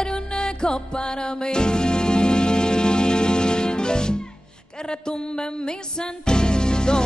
Eres un eco para mí que retumbe mis sentidos.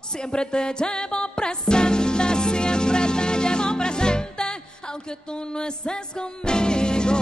Siempre te llevo presente, siempre te llevo presente, aunque tú no estés conmigo.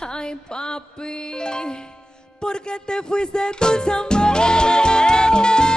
Ay, papi, ¿por qué te fuiste dulce amor?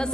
Ahora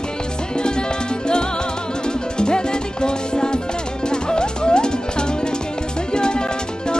que yo estoy llorando Te dedico esas letras Ahora que yo estoy llorando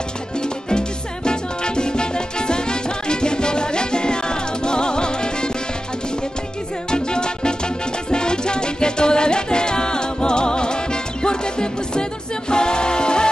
A ti que te quise mucho A ti que te quise mucho Y que todavía te amo. A ti que te quise mucho A ti que te quise mucho Y que todavía te amo. Porque te puse dulce amor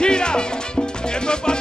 mentira.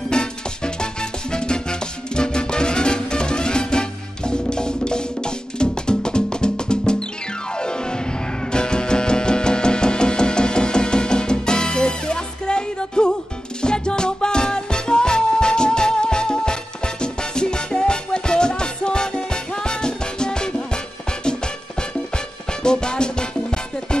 Cobarde fuiste tú,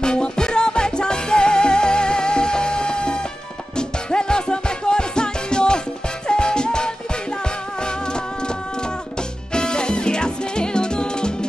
no aprovechaste. De los mejores años de mi vida. ¿Qué te has creído tú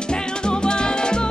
que no valgo?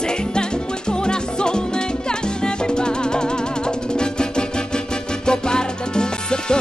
Si tengo el corazón en carne viva. Cobarde fuiste tú,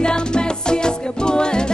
Olvídame si es que puedes,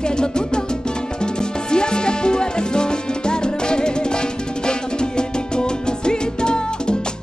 que lo dudo. Si es que puedes olvidarme, yo también he conocido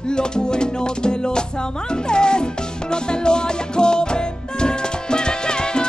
lo bueno de los amantes. No te lo haya comentar. Para que no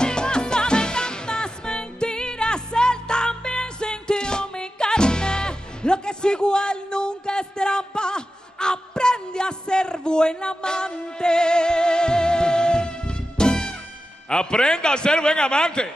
y basta de tantas mentiras. Él también sintió mi carne. Lo que es igual nunca es trampa. Aprende a ser buen amante. Aprenda a ser buen amante.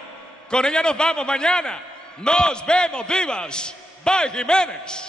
Con ella nos vamos mañana. Nos vemos, divas. Bye, Jiménez.